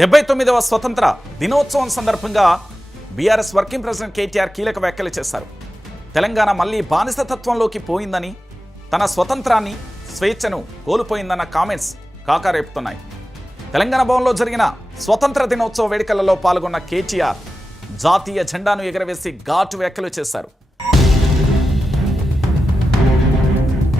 డెబ్బై తొమ్మిదవ స్వతంత్ర దినోత్సవం సందర్భంగా బీఆర్ఎస్ వర్కింగ్ ప్రెసిడెంట్ కేటీఆర్ కీలక వ్యాఖ్యలు చేశారు. తెలంగాణ మళ్ళీ బానిసతత్వంలోకి పోయిందని తన స్వతంత్రాన్ని స్వేచ్ఛను కోల్పోయిందన్న కామెంట్స్ కాకారేపుతున్నాయి. తెలంగాణ భవన్లో జరిగిన స్వతంత్ర దినోత్సవ వేడుకలలో పాల్గొన్న కేటీఆర్ జాతీయ జెండాను ఎగరవేసి ఘాటు వ్యాఖ్యలు చేశారు.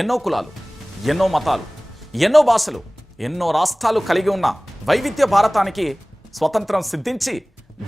ఎన్నో కులాలు ఎన్నో మతాలు ఎన్నో భాషలు ఎన్నో రాష్ట్రాలు కలిగి ఉన్న వైవిధ్య భారతానికి స్వతంత్రం సిద్ధించి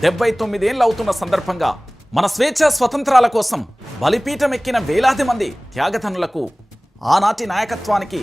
డెబ్బై తొమ్మిదేళ్ళు అవుతున్న సందర్భంగా మన స్వేచ్ఛ స్వతంత్రాల కోసం బలిపీఠం ఎక్కిన వేలాది మంది త్యాగధనులకు ఆనాటి నాయకత్వానికి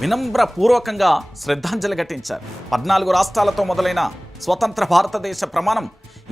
వినమ్ర పూర్వకంగా శ్రద్ధాంజలి ఘటించారు. పద్నాలుగు రాష్ట్రాలతో మొదలైన స్వతంత్ర భారతదేశ ప్రమాణం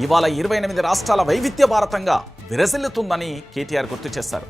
ఇవాళ ఇరవై ఎనిమిది రాష్ట్రాల వైవిధ్య భారతంగా విరసిల్లుతుందని కేటీఆర్ గుర్తు చేశారు.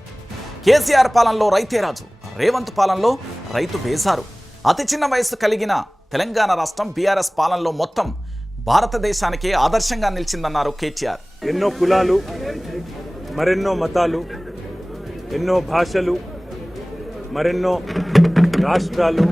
కేసీఆర్ పాలనలో రైతే రాజు రేవంత్ పాలనలో రైతు వేశారు అతి చిన్న వయసు కలిగిన తెలంగాణ రాష్ట్రం బీఆర్ఎస్ పాలనలో మొత్తం భారతదేశానికి ఆదర్శంగా నిలిచిందన్నారు కేటీఆర్. ఎన్నో కులాలు మరెన్నో మతాలు ఎన్నో భాషలు మరెన్నో రాష్ట్రాలు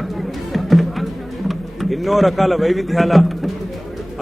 ఎన్నో రకాల వైవిధ్యాల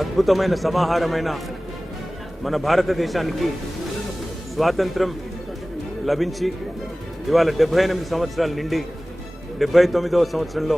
అద్భుతమైన సమాహారమైన మన భారతదేశానికి స్వాతంత్రం లభించి ఇవాళ డెబ్బై ఎనిమిది సంవత్సరాల నిండి డెబ్బై తొమ్మిదవ సంవత్సరంలో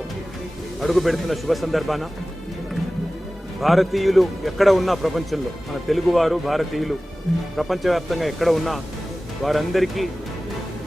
అడుగు పెడుతున్న శుభ సందర్భాన భారతీయులు ఎక్కడ ఉన్నా ప్రపంచంలో మన తెలుగువారు భారతీయులు ప్రపంచవ్యాప్తంగా ఎక్కడ ఉన్నా వారందరికీ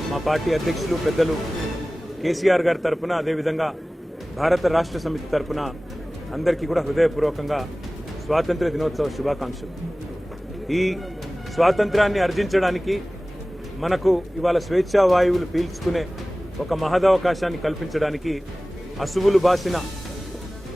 మా పార్టీ అధ్యక్షులు పెద్దలు కేసీఆర్ గారి తరపున అదేవిధంగా భారత రాష్ట్ర సమితి తరపున అందరికీ కూడా హృదయపూర్వకంగా స్వాతంత్ర దినోత్సవ శుభాకాంక్షలు. ఈ స్వాతంత్రాన్ని అర్జించడానికి మనకు ఇవాళ స్వేచ్ఛా వాయువులు పీల్చుకునే ఒక మహదవకాశాన్ని కల్పించడానికి అసువులు బాసిన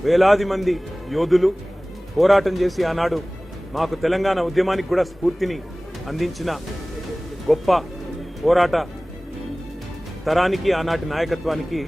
వేలాది మంది యోధులు పోరాటం చేసి ఆనాడు మాకు తెలంగాణ ఉద్యమానికి కూడా స్ఫూర్తిని అందించిన గొప్ప పోరాట తరానికి ఆనాటి నాయకత్వానికి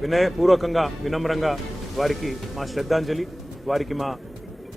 వినయపూర్వకంగా వినమ్రంగా వారికి మా శ్రద్ధాంజలి వారికి మా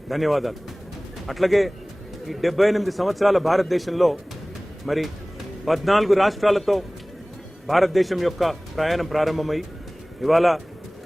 ధన్యవాదాలు. అట్లాగే ఈ డెబ్బై ఎనిమిది సంవత్సరాల భారతదేశంలో మరి పద్నాలుగు రాష్ట్రాలతో భారతదేశం యొక్క ప్రయాణం ప్రారంభమై ఇవాళ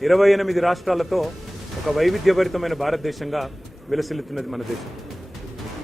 ఇరవై ఎనిమిది రాష్ట్రాలతో ఒక వైవిధ్యభరితమైన భారతదేశంగా విలసిల్లుతున్నది మన దేశం.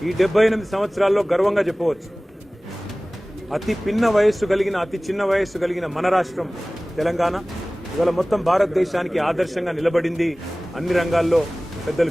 ఈ డెబ్బై ఎనిమిది సంవత్సరాల్లో గర్వంగా చెప్పవచ్చు. అతి పిన్న వయస్సు కలిగిన అతి చిన్న వయస్సు కలిగిన మన రాష్ట్రం తెలంగాణ. ఇవాళ మొత్తం భారతదేశానికి ఆదర్శంగా నిలబడింది అన్ని రంగాల్లో పెద్దలు